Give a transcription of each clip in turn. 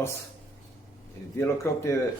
Os. Wielokrotnie e,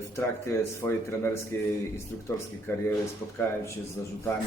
w trakcie swojej trenerskiej, instruktorskiej kariery spotkałem się z zarzutami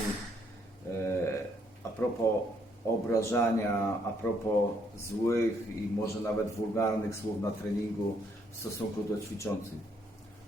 e, a propos obrażania, a propos złych i może nawet wulgarnych słów na treningu w stosunku do ćwiczących.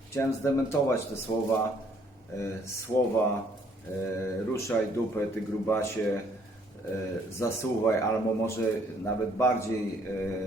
Chciałem zdementować te słowa, e, słowa ruszaj dupę, ty grubasie, zasuwaj, albo może nawet bardziej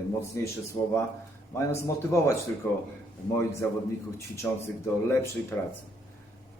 mocniejsze słowa, mają zmotywować tylko moich zawodników ćwiczących do lepszej pracy.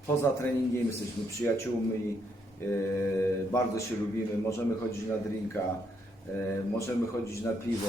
Poza treningiem jesteśmy przyjaciółmi, e, bardzo się lubimy, możemy chodzić na drinka, e, możemy chodzić na piwo.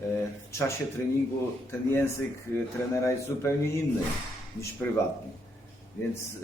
E, W czasie treningu ten język trenera jest zupełnie inny niż prywatny. Więc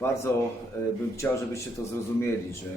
bardzo bym chciał, żebyście to zrozumieli, że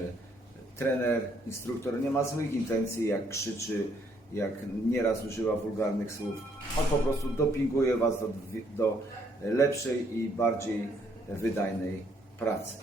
trener, instruktor nie ma złych intencji, jak krzyczy, jak nieraz używa wulgarnych słów. On po prostu dopinguje Was do, do lepszej i bardziej wydajnej pracy.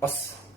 Os!